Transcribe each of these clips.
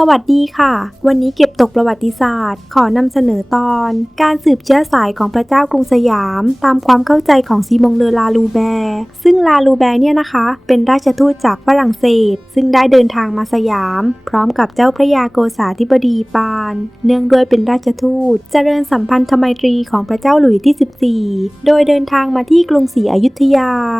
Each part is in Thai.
สวัสดีค่ะ วันนี้เก็บตกประวัติศาสตร์ ขอนำเสนอตอน การสืบเชื้อสายของพระเจ้ากรุงสยาม ตามความเข้าใจของซีมงเลอลาลูแบร์ซึ่งลาลูแบร์เนี่ยนะคะ เป็นราชทูตจากฝรั่งเศส ซึ่งได้เดินทางมาสยาม พร้อมกับเจ้าพระยาโกษาธิบดีปาน เนื่องด้วยเป็นราชทูต เจริญสัมพันธไมตรีของพระเจ้าหลุยส์ที่ 14 โดยเดินทางมาที่กรุงศรีอยุธยา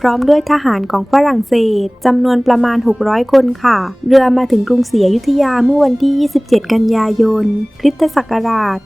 พร้อมด้วยทหารของฝรั่งเศสจำนวนประมาณ 600 คนค่ะ เรือมาถึงกรุงศรีอยุธยาเมื่อวันที่ 27 กันยายน คริสตศักราช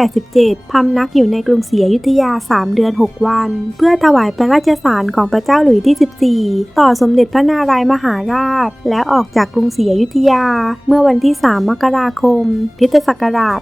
1687 พำนักอยู่ในกรุงศรีอยุธยา 3 เดือน 6 วัน เพื่อถวายพระราชสารของพระเจ้าหลุยที่ 14 ต่อสมเด็จพระนารายมหาราช แล้วออกจากกรุงศรีอยุธยา เมื่อวันที่ 3 มกราคม คริสตศักราช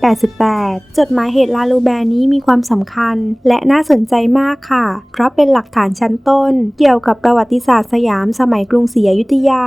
1688 จดหมายเหตุลาลูแบนี้มีความสำคัญ และน่าสนใจมากค่ะ เพราะเป็นหลักฐานชั้นต้น เกี่ยวกับประวัติศาสตร์สยามสมัยกรุงศรีอยุธยา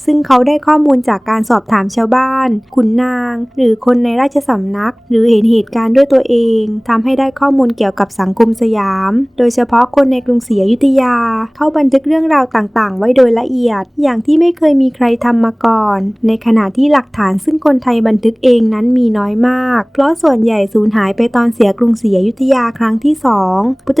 ซึ่งเขาได้ข้อมูลจากการสอบถามชาวบ้าน ขุนนาง หรือคนในราชสำนัก หรือเห็นเหตุการณ์ด้วยตัวเองทำให้ได้ข้อมูลเกี่ยวกับสังคมสยาม โดยเฉพาะคนในกรุงศรีอยุธยา เข้าบันทึกเรื่องราวต่างๆ ไว้โดยละเอียด อย่างที่ไม่เคยมีใครทำมาก่อน ในขณะที่หลักฐานซึ่งคนไทยบันทึกเองนั้นมีน้อยมาก เพราะส่วนใหญ่สูญหายไปตอนเสียกรุงศรีอยุธยาครั้งที่ 2 พุทธ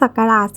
ศักราช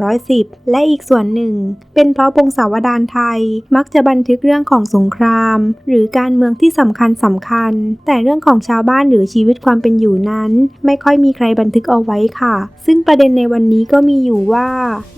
2310 และอีกส่วนหนึ่ง เป็นเพราะวงศาวดารไทยมักจะบันทึกเรื่องของสงครามหรือการเมืองที่สำคัญสำคัญ แต่เรื่องของชาวบ้านหรือชีวิตความเป็นอยู่นั้น ไม่ค่อยมีใครบันทึกเอาไว้ค่ะ ซึ่งประเด็นในวันนี้ก็มีอยู่ว่า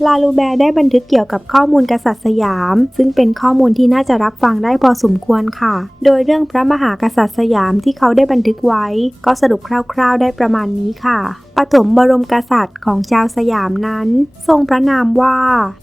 ลาลูแบร์ได้บันทึกเกี่ยวกับข้อมูลกษัตริย์สยาม ซึ่งเป็นข้อมูลที่น่าจะรับฟังได้พอสมควรค่ะ โดยเรื่องพระมหากษัตริย์สยามที่เขาได้บันทึกไว้ ก็สรุปคร่าว ๆ ได้ประมาณนี้ค่ะปฐมบรมกษัตริย์ของชาวสยามนั้น ทรงพระนามว่า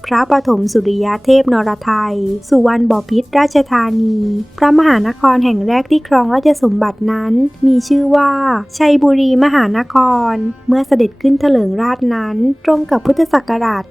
พระปฐมสุริยเทพนรไทยสุวรรณบพิตรราชธานี พระมหานครแห่งแรกที่ครองราชสมบัตินั้น มีชื่อว่าชัยบุรีมหานคร เมื่อเสด็จขึ้นเถลิงราชนั้น ตรงกับพุทธศักราช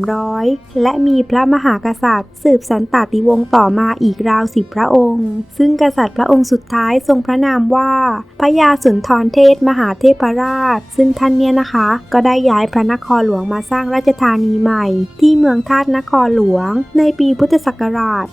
1300 และมีพระมหากษัตริย์ สืบสันตติวงศ์ต่อมาอีกราวสิบพระองค์ ซึ่งกษัตริย์พระองค์สุดท้ายทรงพระนามว่าพระยาสุนทรเทศมหาเทพราชซึ่งท่านเนี่ยนะคะ ก็ได้ย้ายพระนครหลวงมาสร้างราชธานีใหม่ ที่เมืองธาตนครหลวง ในปีพุทธศักราช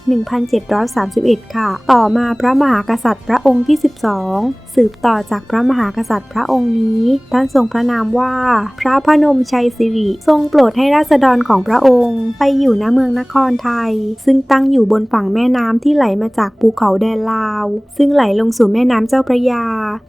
1731 ค่ะ ต่อมาพระมหากษัตริย์พระองค์ที่ 12 สืบต่อจากพระมหากษัตริย์พระองค์นี้ ท่านทรงพระนามว่า พระพนมชัยสิริ ทรงโปรดให้ราษฎรของพระองค์ ไปอยู่ณเมืองนครไทย ซึ่งตั้งอยู่บนฝั่งแม่น้ำที่ไหลมาจากภูเขาแดนลาว ซึ่งไหลลงสู่แม่น้ำเจ้าพระยา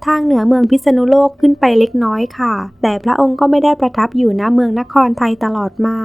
ทางเหนือเมืองพิษณุโลกขึ้นไปเล็กน้อยค่ะแต่พระองค์ก็ไม่ได้ประทับอยู่ณเมืองนครไทยตลอดมา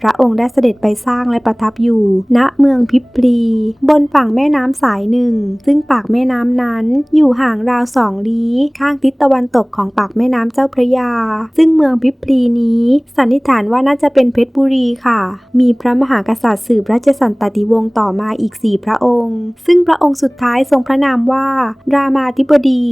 พระองค์ได้เสด็จไปสร้างและประทับอยู่ ณเมืองพิพลีบนฝั่งแม่น้ำสายหนึ่ง ซึ่งปากแม่น้ำนั้นอยู่ห่างราวสองลี้ข้างทิศตะวันตกของปากแม่น้ำเจ้าพระยา ซึ่งเมืองพิพลีนี้ สันนิษฐานว่าน่าจะเป็นเพชรบุรีค่ะ มีพระมหากษัตริย์สืบราชสันตติวงศ์ต่อมาอีกสี่พระองค์ ซึ่งพระองค์สุดท้ายทรงพระนามว่า รามาธิบดี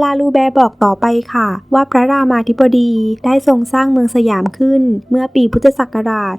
ลาลูแบบอกต่อไปค่ะ ว่าพระรามาธิบดี ได้ทรงสร้างเมืองสยามขึ้น เมื่อปีพุทธศักราช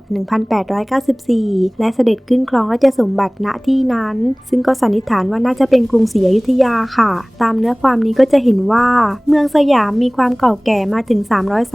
1894 และเสด็จขึ้นครองราชสมบัติณที่นั้น ซึ่งก็สันนิษฐานว่าน่าจะเป็นกรุงศรีอยุธยาค่ะ ตามเนื้อความนี้ก็จะเห็นว่า เมืองสยามมีความเก่าแก่มาถึง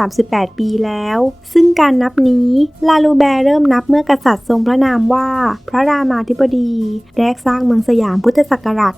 338 ปีแล้ว ซึ่งการนับนี้ลาลูแบร์เริ่มนับเมื่อกษัตริย์ทรงพระนามว่า พระรามาธิบดีแรกสร้างเมืองสยามพุทธศักราช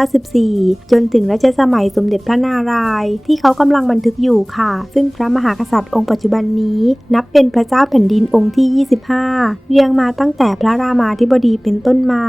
1894 จนถึงรัชสมัยสมเด็จพระนารายณ์ที่เขากำลังบันทึกอยู่ค่ะ ซึ่งพระมหากษัตริย์องค์ปัจจุบันนี้ นับเป็นพระเจ้าแผ่นดินองค์ที่ 25 เรียงมาตั้งแต่พระรามาธิบดีเป็นต้นมา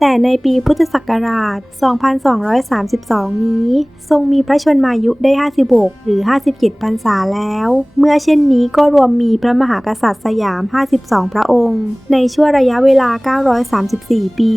แต่ในปีพุทธศักราช 2232 นี้ ทรงมีพระชนมายุได้ 56 หรือ 57พรรษาแล้ว เมื่อเช่นนี้ก็รวมมีพระมหากษัตริย์สยาม 52 พระองค์ ในช่วงระยะเวลา 934 ปี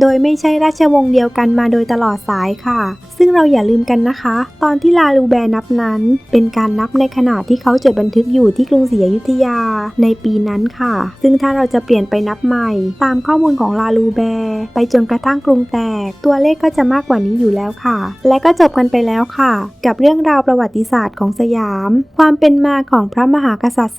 โดยไม่ใช่ราชวงศ์เดียวกันมาโดยตลอดสายค่ะ ซึ่งเราอย่าลืมกันนะคะ ตอนที่ลาลูแบร์นับนั้นเป็นการนับในขณะที่เขาจดบันทึกอยู่ที่กรุงศรีอยุธยาในปีนั้นค่ะ ซึ่งถ้าเราจะเปลี่ยนไปนับใหม่ ตามข้อมูลของลาลูแบร์ไปจนกระทั่งกรุงแตก ตัวเลขก็จะมากกว่านี้อยู่แล้วค่ะ และก็จบกันไปแล้วค่ะ กับเรื่องราวประวัติศาสตร์ของสยาม ความเป็นมาของพระมหากษัตริย์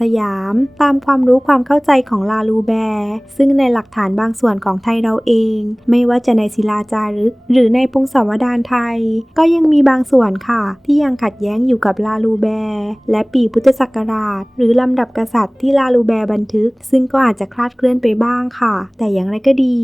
สยาม ตามความรู้ความเข้าใจของลาลูแบร์ซึ่งในหลักฐานบางส่วนของไทยเราเอง ไม่ว่าจะในศิลาจารึก หรือในพงศาวดารไทย ก็ยังมีบางส่วนค่ะ ที่ยังขัดแย้งอยู่กับลาลูลูแบร์และปีพุทธศักราช หรือลำดับกษัตริย์ที่ลาลูแบร์บันทึก ซึ่งก็อาจจะคลาดเคลื่อนไปบ้างค่ะ แต่อย่างไรก็ดี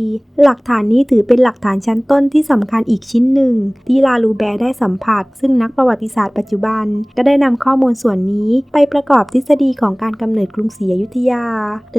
หลักฐานนี้ถือเป็นหลักฐานชั้นต้นที่สำคัญอีกชิ้นหนึ่ง ที่ลาลูแบร์ได้สัมผัส ซึ่งนักประวัติศาสตร์ปัจจุบัน ก็ได้นำข้อมูลส่วนนี้ไปประกอบทฤษฎีของการกำเนิดกรุงศรีอยุธยา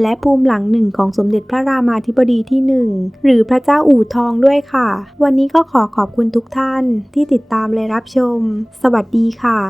และภูมิหลังหนึ่งของสมเด็จพระรามาธิบดีที่หนึ่งหรือพระเจ้าอู่ทองด้วยค่ะ วันนี้ก็ขอขอบคุณทุกท่านที่ติดตามและรับชม สวัสดีค่ะ